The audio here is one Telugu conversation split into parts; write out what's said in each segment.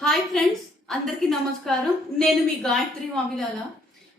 హాయ్ ఫ్రెండ్స్ అందరికీ నమస్కారం. నేను మీ గాయత్రి వామిలాల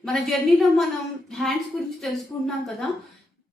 మన జర్నీలో మనం హ్యాండ్స్ గురించి తెలుసుకుంటున్నాం కదా.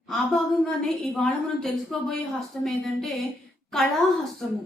ఆ భాగంగానే ఇవాళ మనం తెలుసుకోబోయే హస్తం ఏంటంటే కళా హస్తము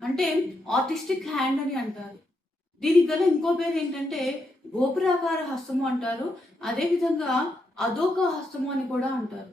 అంటే ఆర్టిస్టిక్ హ్యాండ్ అని అంటారు. దీనికి గల ఇంకో పేరు ఏంటంటే గోపురాకార హస్తము అంటారు. అదేవిధంగా అదోక హస్తము అని కూడా అంటారు.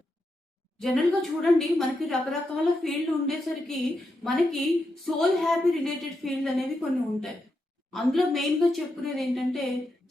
జనరల్గా చూడండి మనకి రకరకాల ఫీల్డ్ ఉండేసరికి మనకి సోల్ హ్యాపీ రిలేటెడ్ ఫీల్డ్ అనేవి కొన్ని ఉంటాయి. అందులో మెయిన్గా చెప్పుకునేది ఏంటంటే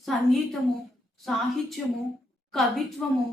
సంగీతము సాహిత్యము కవిత్వము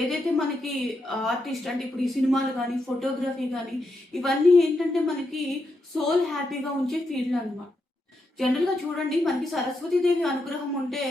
ఏదైతే మనకి ఆర్టిస్ట్ అంటే ఇప్పుడు ఈ సినిమాలు కానీ ఫోటోగ్రఫీ కానీ ఇవన్నీ ఏంటంటే మనకి సోల్ హ్యాపీగా ఉంచే ఫీల్డ్ అనమాట జనరల్గా చూడండి మనకి సరస్వతీదేవి అనుగ్రహం ఉంటే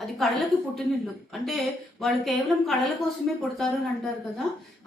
అది కళలకి పుట్టినిల్లు అంటే వాళ్ళు కేవలం కళల కోసమే పుడతారు అని అంటారు కదా.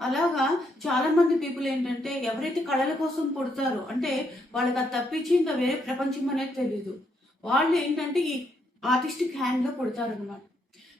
అలాగా చాలా మంది పీపుల్ ఏంటంటే ఎవరైతే కళల కోసం పుడతారో అంటే వాళ్ళకి అది తప్పించి ఇంకా వేరే ప్రపంచం అనేది తెలియదు వాళ్ళు ఏంటంటే ఈ ఆర్టిస్టిక్ హ్యాండ్లో పుడతారు అనమాట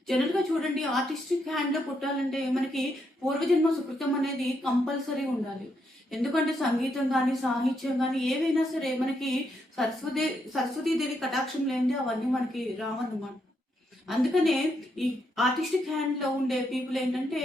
జనరల్గా చూడండి ఆర్టిస్టిక్ హ్యాండ్లో పుట్టాలంటే మనకి పూర్వజన్మ సుకృతం అనేది కంపల్సరీ ఉండాలి. ఎందుకంటే సంగీతం కానీ సాహిత్యం కానీ ఏవైనా సరే మనకి సరస్వతి సరస్వతీదేవి కటాక్షం లేనిదే అవన్నీ మనకి రావన్నమాట. అందుకనే ఈ ఆర్టిస్టిక్ హ్యాండ్లో ఉండే పీపుల్ ఏంటంటే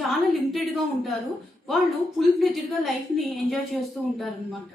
చాలా లిమిటెడ్గా ఉంటారు. వాళ్ళు ఫుల్ ఫ్లెజ్డ్గా లైఫ్ని ఎంజాయ్ చేస్తూ ఉంటారు అనమాట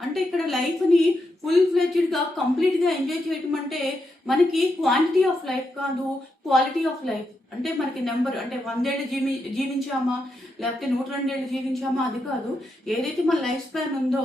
అంటే ఇక్కడ లైఫ్ని ఫుల్ ఫ్లెజ్డ్గా కంప్లీట్గా ఎంజాయ్ చేయటం అంటే మనకి క్వాంటిటీ ఆఫ్ లైఫ్ కాదు క్వాలిటీ ఆఫ్ లైఫ్. అంటే మనకి నెంబర్ అంటే వందేళ్ళు జీవి జీవించామా? లేకపోతే నూట రెండేళ్ళు జీవించామా? అది కాదు. ఏదైతే మన లైఫ్ స్పాన్ ఉందో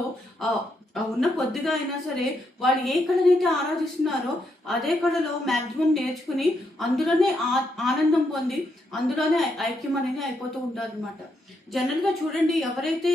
ఉన్న కొద్దిగా అయినా సరే వాళ్ళు ఏ కళనైతే ఆరాధిస్తున్నారో అదే కళలో మాక్సిమం నేర్చుకుని అందులోనే ఆ- ఆనందం పొంది అందులోనే ఐక్యం అనేది అయిపోతూ ఉంటారు జనరల్గా చూడండి ఎవరైతే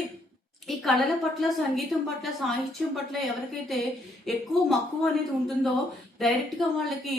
ఈ కళల పట్ల సంగీతం పట్ల సాహిత్యం పట్ల ఎవరికైతే ఎక్కువ మక్కువ అనేది ఉంటుందో డైరెక్ట్గా వాళ్ళకి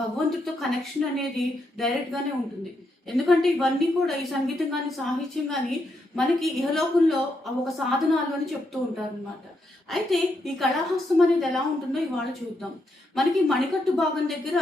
భగవంతుడితో కనెక్షన్ అనేది డైరెక్ట్గానే ఉంటుంది. ఎందుకంటే ఇవన్నీ కూడా ఈ సంగీతం కానీ సాహిత్యం కానీ మనకి ఇహలోకంలో ఒక సాధనాలు అని చెప్తూ ఉంటారనమాట అయితే ఈ కళాహస్తం అనేది ఎలా ఉంటుందో ఇవాళ చూద్దాం. మనకి మణికట్టు భాగం దగ్గర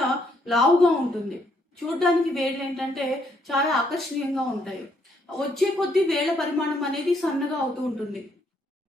లావుగా ఉంటుంది. చూడడానికి వేళ్ళు ఏంటంటే చాలా ఆకర్షణీయంగా ఉంటాయి. వచ్చే కొద్దీ వేళ్ళ పరిమాణం అనేది సన్నగా అవుతూ ఉంటుంది.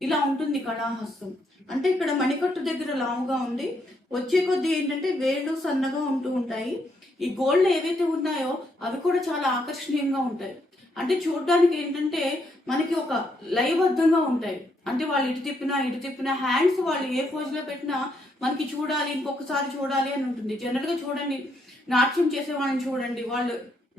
ఇలా ఉంటుంది కళాహస్తం. అంటే ఇక్కడ మణికట్టు దగ్గర లావుగా ఉంది. వచ్చే కొద్దీ ఏంటంటే వేళ్ళు సన్నగా ఉంటూ ఉంటాయి. ఈ గోల్డ్ ఏవైతే ఉన్నాయో అవి కూడా చాలా ఆకర్షణీయంగా ఉంటాయి. అంటే చూడడానికి ఏంటంటే మనకి ఒక లయబద్ధంగా ఉంటాయి. అంటే వాళ్ళు ఇటు తిప్పినా ఇటు తిప్పినా హ్యాండ్స్ వాళ్ళు ఏ ఫోజ్లో పెట్టినా మనకి చూడాలి ఇంకొకసారి చూడాలి అని ఉంటుంది. జనరల్గా చూడండి నాట్యం చేసే వాళ్ళని చూడండి వాళ్ళు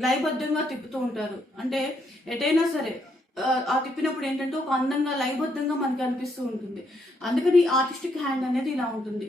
లయబద్ధంగా తిప్పుతూ ఉంటారు. అంటే ఎటైనా సరే ఆ, తిప్పినప్పుడు ఏంటంటే ఒక అందంగా లయబద్ధంగా మనకి అనిపిస్తూ ఉంటుంది. అందుకని ఆర్టిస్టిక్ హ్యాండ్ అనేది ఇలా ఉంటుంది.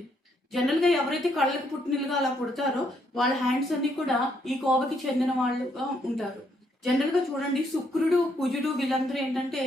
జనరల్గా ఎవరైతే కళ్ళకి పుట్టినలుగా అలా పుడతారో వాళ్ళ హ్యాండ్స్ అన్ని కూడా ఈ కోవకి చెందిన వాళ్ళుగా ఉంటారు. జనరల్గా చూడండి శుక్రుడు కుజుడు వీళ్ళందరూ ఏంటంటే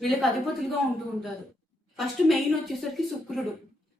వీళ్ళకి అధిపతులుగా ఉంటూ ఉంటారు. ఫస్ట్ మెయిన్ వచ్చేసరికి శుక్రుడు.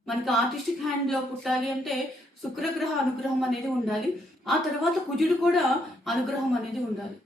మనకి ఆర్టిస్టిక్ హ్యాండ్లో పుట్టాలి అంటే శుక్రగ్రహ అనుగ్రహం అనేది ఉండాలి. ఆ తర్వాత కుజుడు కూడా అనుగ్రహం అనేది ఉండాలి.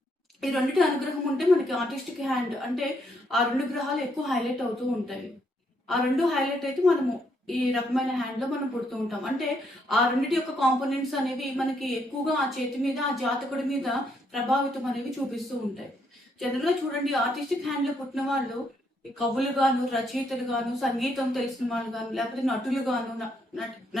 ఈ రెండిటి అనుగ్రహం ఉంటే మనకి ఆర్టిస్టిక్ హ్యాండ్ అంటే ఆ రెండు గ్రహాలు ఎక్కువ హైలైట్ అవుతూ ఉంటాయి. ఆ రెండు హైలైట్ అయితే మనము ఈ రకమైన హ్యాండ్లో మనం పుడుతూ ఉంటాం. అంటే ఆ రెండిటి యొక్క కాంపోనెంట్స్ అనేవి మనకి ఎక్కువగా ఆ చేతి మీద ఆ జాతకుడి మీద ప్రభావితం అనేవి చూపిస్తూ ఉంటాయి. జనరల్గా చూడండి ఆర్టిస్టిక్ హ్యాండ్లో పుట్టిన వాళ్ళు ఈ కవులు గాను రచయితలు గాను సంగీతం తెలిసిన వాళ్ళు గాను లేకపోతే నటులు గాను న-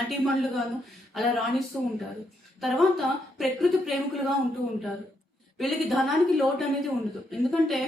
నటీమణులు గాను అలా రాణిస్తూ ఉంటారు. తర్వాత ప్రకృతి ప్రేమికులుగా ఉంటూ ఉంటారు. వీళ్ళకి ధనానికి లోటు అనేది ఉండదు. ఎందుకంటే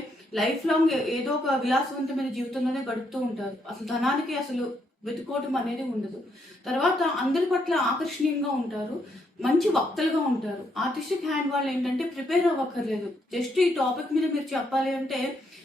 లైఫ్ లాంగ్ ఏదో ఒక విలాసవంతమైన జీవితంలోనే గడుపుతూ ఉంటారు. అసలు ధనానికి అసలు వెతుకోవటం అనేది ఉండదు. తర్వాత అందరి పట్ల ఆకర్షణీయంగా ఉంటారు. మంచి వక్తలుగా ఉంటారు. ఆర్టిస్టిక్ హ్యాండ్ వాళ్ళు ఏంటంటే ప్రిపేర్ అవ్వక్కర్లేదు. జస్ట్ ఈ టాపిక్ మీద మీరు చెప్పాలి అంటే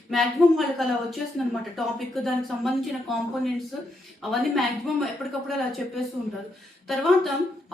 మాక్సిమం వాళ్ళకి అలా వచ్చేస్తుంది అనమాట టాపిక్ దానికి సంబంధించిన కాంపోనెంట్స్ అవన్నీ మాక్సిమం ఎప్పటికప్పుడు అలా చెప్పేస్తూ ఉంటారు. తర్వాత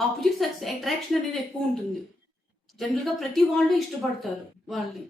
ఆపోజిట్ సెక్స్ అట్రాక్షన్ అనేది ఎక్కువ ఉంటుంది. జనరల్గా ప్రతి వాళ్ళు ఇష్టపడతారు వాళ్ళని.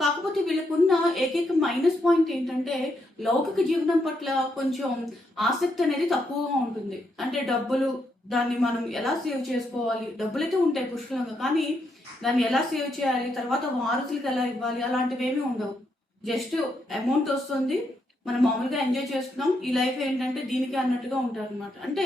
కాకపోతే వీళ్ళకున్న ఏకైక మైనస్ పాయింట్ ఏంటంటే లౌకిక జీవనం పట్ల కొంచెం ఆసక్తి అనేది తక్కువగా ఉంటుంది. అంటే డబ్బులు దాన్ని మనం ఎలా సేవ్ చేసుకోవాలి? డబ్బులైతే ఉంటాయి పుష్కలంగా కానీ దాన్ని ఎలా సేవ్ చేయాలి? తర్వాత వారసులకు ఎలా ఇవ్వాలి? అలాంటివి ఏమీ ఉండవు. జస్ట్ అమౌంట్ వస్తుంది మనం మామూలుగా ఎంజాయ్ చేస్తున్నాం ఈ లైఫ్ ఏంటంటే దీనికి అన్నట్టుగా ఉంటారు అనమాట అంటే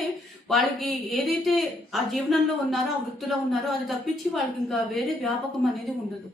వాళ్ళకి ఏదైతే ఆ జీవనంలో ఉన్నారో ఆ వృత్తిలో ఉన్నారో అది తప్పించి వాళ్ళకి ఇంకా వేరే వ్యాపకం అనేది ఉండదు.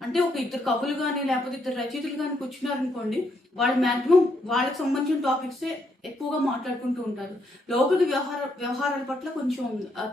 అంటే ఒక ఇద్దరు కవులు కానీ లేకపోతే ఇద్దరు రచయితలు కానీ కూర్చున్నారనుకోండి వాళ్ళు మాక్సిమం వాళ్ళకి సంబంధించిన టాపిక్సే ఎక్కువగా మాట్లాడుకుంటూ ఉంటారు. లౌకిక వ్యవహార వ్యవహారాల పట్ల కొంచెం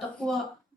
తక్కువ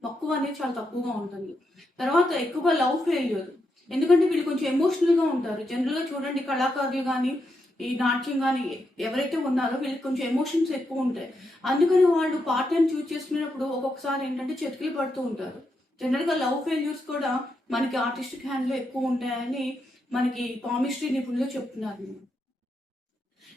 మక్కువ అనేది చాలా తక్కువగా ఉంటుంది. తర్వాత ఎక్కువగా లవ్ ఫెయిల్యూర్ ఎందుకంటే వీళ్ళు కొంచెం ఎమోషనల్గా ఉంటారు. జనరల్గా చూడండి కళాకారులు కానీ ఈ నాట్యం కానీ ఎవరైతే ఉన్నారో వీళ్ళకి కొంచెం ఎమోషన్స్ ఎక్కువ ఉంటాయి. అందుకని వాళ్ళు పార్ట్ టైం చూస్ చేసుకునేటప్పుడు ఒక్కొక్కసారి ఏంటంటే చెతికిలు పడుతూ ఉంటారు. జనరల్గా లవ్ ఫెయిల్యూర్స్ కూడా మనకి ఆర్టిస్టిక్ హ్యాండ్లో ఎక్కువ ఉంటాయని మనకి పామిస్ట్రీ నిపుణులు చెప్తున్నారు.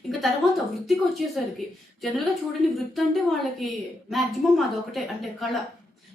ఇంకా తర్వాత వృత్తికి వచ్చేసరికి జనరల్గా చూడని వృత్తి అంటే వాళ్ళకి మాక్సిమం అది ఒకటే అంటే కళ.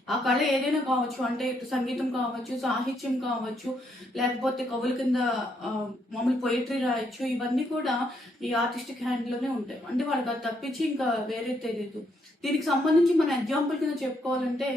ఆ కళ ఏదైనా కావచ్చు అంటే ఇటు సంగీతం కావచ్చు సాహిత్యం కావచ్చు లేకపోతే కవుల కింద మామూలు పొయిటరీ రాయొచ్చు ఇవన్నీ కూడా ఈ ఆర్టిస్టిక్ హ్యాండ్లోనే ఉంటాయి. అంటే వాళ్ళకి అది తప్పించి ఇంకా వేరే తెలియదు దీనికి సంబంధించి మన ఎగ్జాంపుల్ కింద చెప్పుకోవాలంటే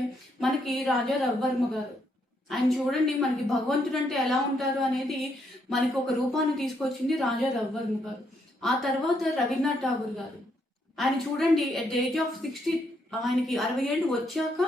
మనకి రాజా రవివర్మ గారు. ఆయన చూడండి మనకి భగవంతుడు అంటే ఎలా ఉంటారు అనేది మనకి ఒక రూపాన్ని తీసుకొచ్చింది రాజా రవివర్మ గారు. ఆ తర్వాత రవీంద్రనాథ్ ఠాగూర్ గారు. ఆయన చూడండి at the age of sixty ఆయనకి అరవై ఏళ్ళు వచ్చాక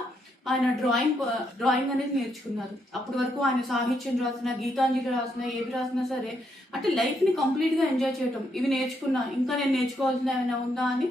ఆయన డ్రాయింగ్ డ్రాయింగ్ అనేది నేర్చుకున్నారు. అప్పటి వరకు ఆయన సాహిత్యం రాసిన గీతాంజలి రాసిన ఏవి రాసినా సరే అంటే లైఫ్ని కంప్లీట్గా ఎంజాయ్ చేయటం. ఇవి నేర్చుకున్నా ఇంకా నేను నేర్చుకోవాల్సిన ఏమైనా ఉందా అని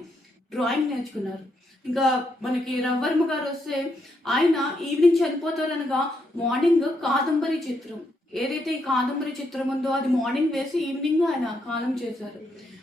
డ్రాయింగ్ నేర్చుకున్నారు. ఇంకా మనకి రవ్వర్మ గారు వస్తే ఆయన ఈవినింగ్ చనిపోతారనగా మార్నింగ్ కాదంబరి చిత్రం. ఏదైతే ఈ కాదంబరి చిత్రం ఉందో అది మార్నింగ్ వేసి ఈవినింగ్ ఆయన కాలం చేశారు.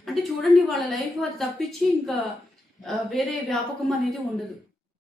అంటే చూడండి వాళ్ళ లైఫ్ అది తప్పించి ఇంకా వేరే వ్యాపకం అనేది ఉండదు.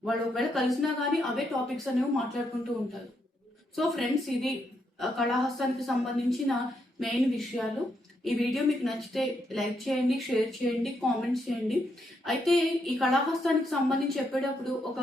వాళ్ళు ఒకవేళ కలిసినా కానీ అవే టాపిక్స్ అనేవి మాట్లాడుకుంటూ ఉంటారు. సో ఫ్రెండ్స్ ఇది ఆ, కళాహస్తానికి సంబంధించిన మెయిన్ విషయాలు. ఈ వీడియో మీకు నచ్చితే లైక్ చేయండి షేర్ చేయండి కామెంట్స్ చేయండి. అయితే ఈ కళాహస్తానికి సంబంధించి చెప్పేటప్పుడు ఒక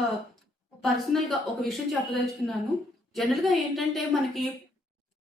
పర్సనల్గా ఒక విషయం చెప్పదలుచుకున్నాను. జనరల్గా ఏంటంటే మనకి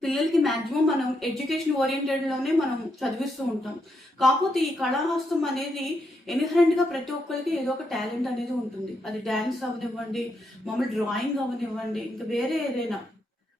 పిల్లలకి మాక్సిమం మనం ఎడ్యుకేషన్ ఓరియంటెడ్లోనే మనం చదివిస్తూ ఉంటాం. కాకపోతే ఈ కళాహస్తం అనేది ఇన్హరెంట్గా ప్రతి ఒక్కరికి ఏదో ఒక టాలెంట్ అనేది ఉంటుంది. అది డాన్స్ అవనివ్వండి మామూలు డ్రాయింగ్ అవనివ్వండి ఇంకా వేరే ఏదైనా.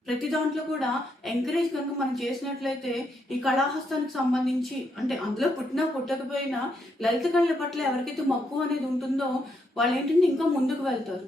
ప్రతి దాంట్లో కూడా ఎంకరేజ్ కనుక మనం చేసినట్లయితే ఈ కళాహస్తానికి సంబంధించి అంటే అందులో పుట్టినా పుట్టకపోయినా లలిత కళల పట్ల ఎవరికైతే మక్కువ అనేది ఉంటుందో వాళ్ళు ఏంటంటే ఇంకా ముందుకు వెళ్తారు.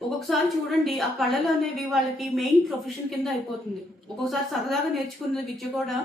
ఒక్కొక్కసారి చూడండి ఆ కళలు అనేవి వాళ్ళకి మెయిన్ ప్రొఫెషన్ కింద అయిపోతుంది. ఒక్కొక్కసారి సరదాగా నేర్చుకున్న విద్య కూడా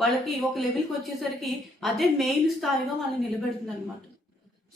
వాళ్ళకి ఒక లెవెల్కి వచ్చేసరికి అదే మెయిన్ స్థాయిగా వాళ్ళని నిలబెడుతుంది అనమాట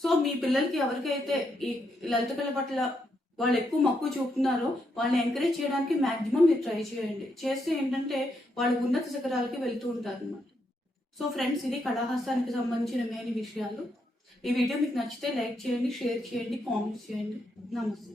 సో మీ పిల్లలకి ఎవరికైతే ఈ లలిత కళ పట్ల వాళ్ళు ఎక్కువ మక్కువ చూపుతున్నారో వాళ్ళని ఎంకరేజ్ చేయడానికి మాక్సిమం మీరు ట్రై చేయండి. చేస్తే ఏంటంటే వాళ్ళు ఉన్నత శిఖరాలకి వెళ్తూ ఉంటారు అనమాట సో ఫ్రెండ్స్ ఇది కళాహస్తానికి సంబంధించిన మెయిన్ విషయాలు. ఈ వీడియో మీకు నచ్చితే లైక్ చేయండి షేర్ చేయండి కామెంట్స్ చేయండి. నమస్తే.